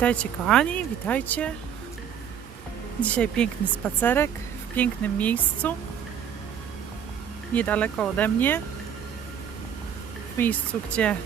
Witajcie kochani, witajcie. Dzisiaj piękny spacerek w pięknym miejscu. Niedaleko ode mnie. W miejscu, gdzie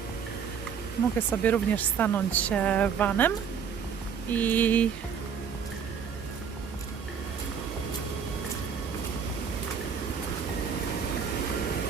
mogę sobie również stanąć e, vanem i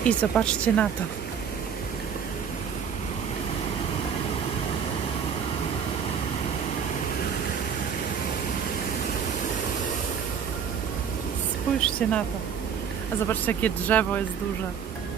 i zobaczcie na to. Spójrzcie na to. A zobaczcie, jakie drzewo jest duże.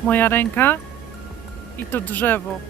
Moja ręka i to drzewo.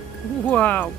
Wow!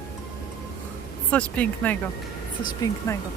Coś pięknego. Coś pięknego.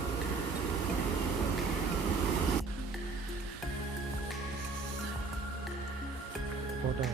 Woda.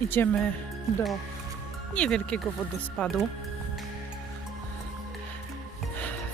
Idziemy do niewielkiego wodospadu.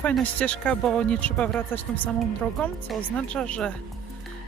Fajna ścieżka, bo nie trzeba wracać tą samą drogą, co oznacza, że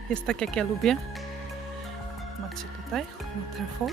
jest tak jak ja lubię. Macie tutaj waterfall.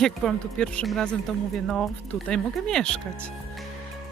Jak byłam tu pierwszym razem, to mówię, no tutaj mogę mieszkać.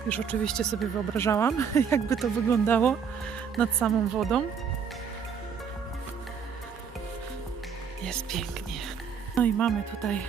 Już oczywiście sobie wyobrażałam, jakby to wyglądało nad samą wodą. Jest pięknie. No i mamy tutaj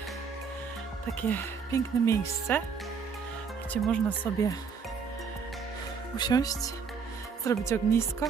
takie piękne miejsce, gdzie można sobie usiąść, zrobić ognisko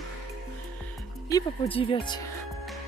i popodziwiać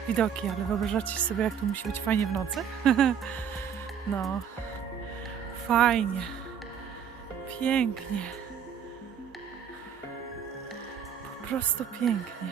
widoki, ale wyobrażacie sobie, jak to musi być fajnie w nocy? no, fajnie, pięknie. Po prostu pięknie.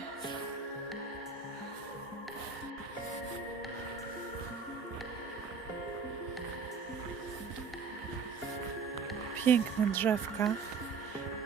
Piękne drzewka,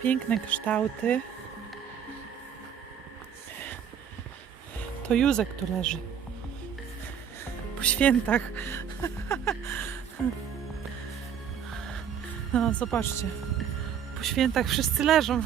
piękne kształty. To Józek tu leży. Po świętach. No, zobaczcie. Po świętach wszyscy leżą.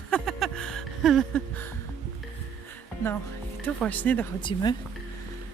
No, i tu właśnie dochodzimy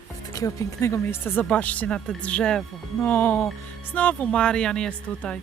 do takiego pięknego miejsca. Zobaczcie na te drzewo. No, znowu Marian jest tutaj.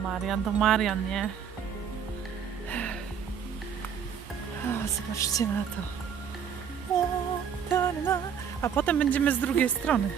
Marian to Marian, nie? O, zobaczcie na to. O, ta. A potem będziemy z drugiej strony.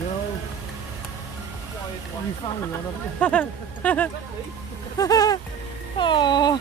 No. You found one of them. O!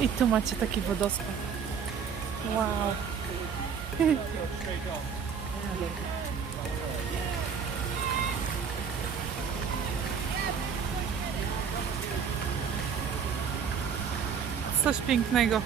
I tu macie taki wodospad. Wow. Coś pięknego.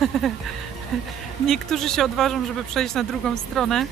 Niektórzy się odważą, żeby przejść na drugą stronę.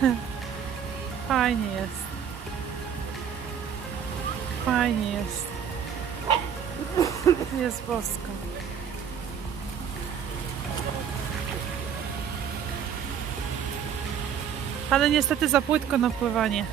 Fajnie jest. Fajnie jest. Jest bosko. Ale niestety za płytko na pływanie.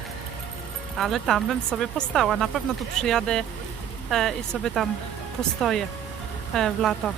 Ale tam bym sobie postała. Na pewno tu przyjadę e, i sobie tam postoję e, w lato.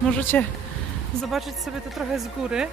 Możecie zobaczyć sobie to trochę z góry.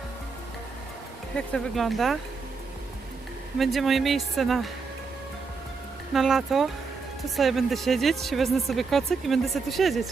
Jak to wygląda. Będzie moje miejsce na na lato. Tu sobie będę siedzieć, wezmę sobie kocyk i będę sobie tu siedzieć.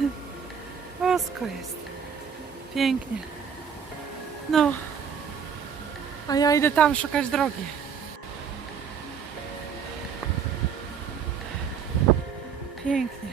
Bosko jest. Pięknie. No. A ja idę tam szukać drogi. Pięknie.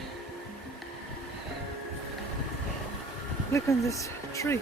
Look on this tree.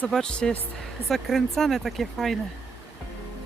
Zobaczcie, jest zakręcane takie fajne.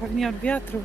Pewnie od wiatru.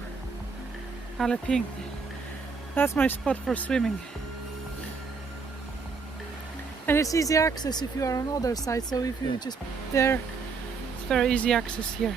Ale pięknie. That's my spot for swimming. And it's easy access if you are on other side. So if you Yeah. just there, it's very easy access here.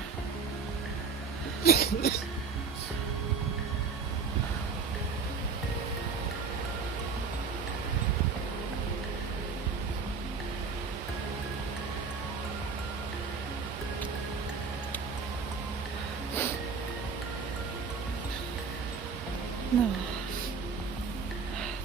No.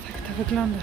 Tak to wygląda.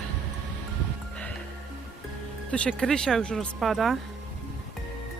Tu się Krysia już rozpada.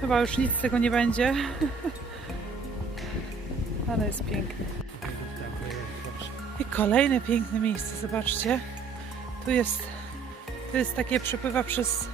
Chyba już nic z tego nie będzie. Ale jest pięknie. I kolejne piękne miejsce, zobaczcie. Tu jest, tu jest takie przepływa przez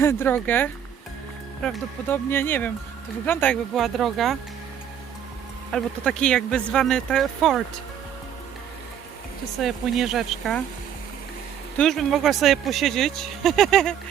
drogę. Prawdopodobnie, nie wiem, to wygląda jakby była droga. Albo to taki jakby zwany fort. Tu sobie płynie rzeczka. Tu już bym mogła sobie posiedzieć.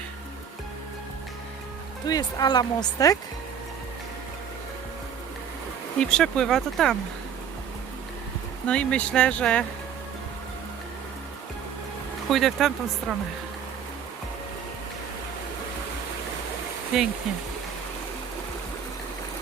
tu jest ala mostek. I przepływa to tam. No i myślę, że pójdę w tamtą stronę. Pięknie.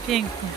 Pięknie.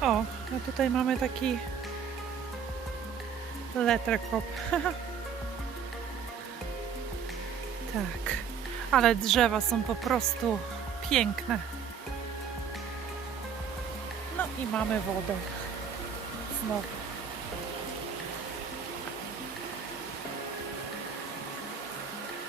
O, a tutaj mamy taki letterkop. tak. Ale drzewa są po prostu piękne. No i mamy wodę. Znowu.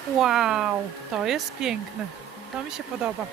Wow, to jest piękne. To mi się podoba.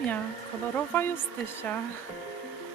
Ja, kolorowa Justysia.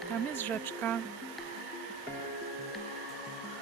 Tam jest rzeczka.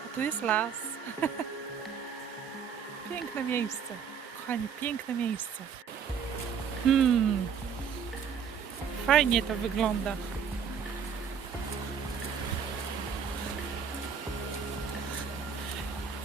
A tu jest las. piękne miejsce. Kochani, piękne miejsce. Hmm. Fajnie to wygląda.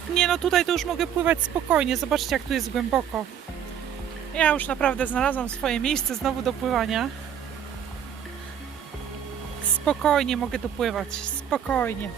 Nie no, tutaj to już mogę pływać spokojnie. Zobaczcie, jak tu jest głęboko. Ja już naprawdę znalazłam swoje miejsce znowu do pływania. Spokojnie mogę tu pływać. Spokojnie.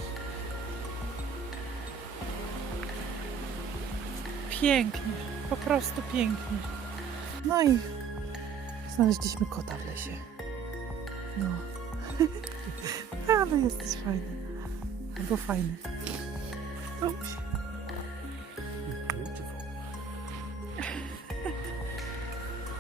Pięknie. Po prostu pięknie. No i znaleźliśmy kota w lesie. No. Ale jesteś fajny. Albo fajny. Ups.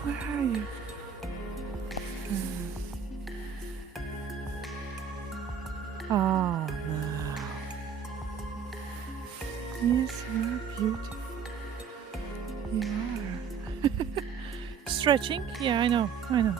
Where are you? Stretching? Yeah, I know, I know.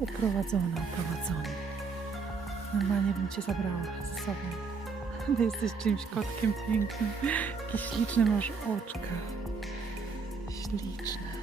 Uprowadzona, uprowadzony. Normalnie bym cię zabrała ze sobą. Ty jesteś czymś kotkiem pięknym. Jakie śliczne masz oczka. Śliczne.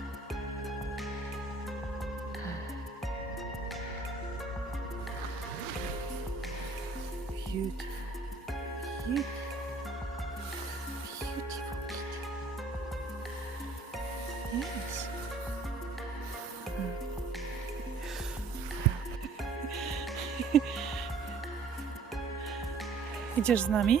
Idziesz z nami?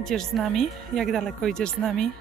Idziesz z nami? Jak daleko idziesz z nami?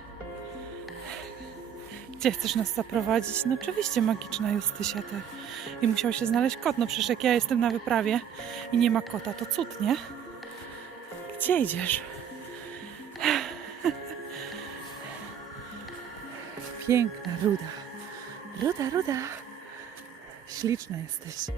Gdzie chcesz nas zaprowadzić? No oczywiście magiczna Justysia ty. I musiał się znaleźć kot. No przecież jak ja jestem na wyprawie i nie ma kota, to cud, nie? Gdzie idziesz? Piękna, ruda. Ruda, ruda. Śliczna jesteś.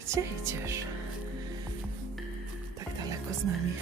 Gdzie idziesz? Tak daleko z nami.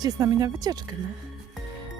Idzie z nami na wycieczkę, no.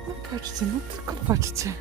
No patrzcie, no tylko patrzcie.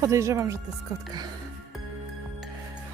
Podejrzewam, że to jest kotka.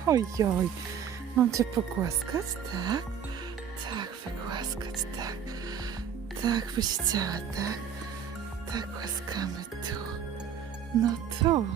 Ojoj. Mam cię pogłaskać, tak? Tak, wygłaskać, tak. Tak byś chciała, tak? Tak, głaskamy tu. No tu.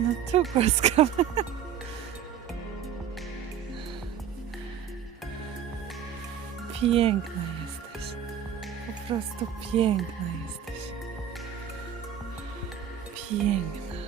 No tu głaskamy. Piękna jesteś. Po prostu piękna jesteś. Piękna.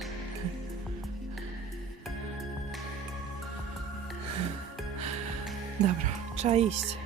Dobra, trzeba iść.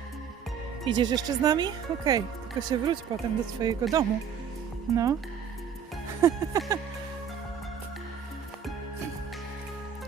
Idziesz jeszcze z nami? Okej, tylko się wróć potem do swojego domu. No.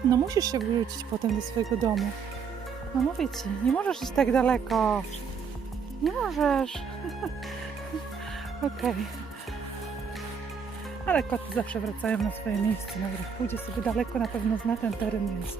No musisz się wrócić potem do swojego domu. No mówię ci, nie możesz iść tak daleko. Nie możesz. Okej. Ale koty zawsze wracają na swoje miejsce. Dobra, pójdzie sobie daleko, na pewno zna ten teren, więc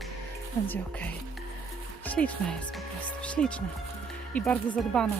będzie ok. Śliczna jest po prostu, śliczna. I bardzo zadbana.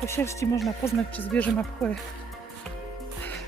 Po sierści można poznać, czy zwierzę ma pchły.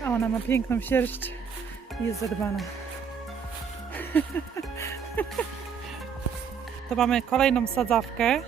A ona ma piękną sierść i jest zadbana. To mamy kolejną sadzawkę.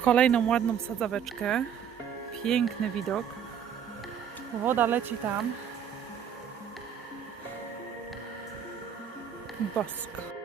Kolejną ładną sadzaweczkę. Piękny widok. Woda leci tam. Bosko.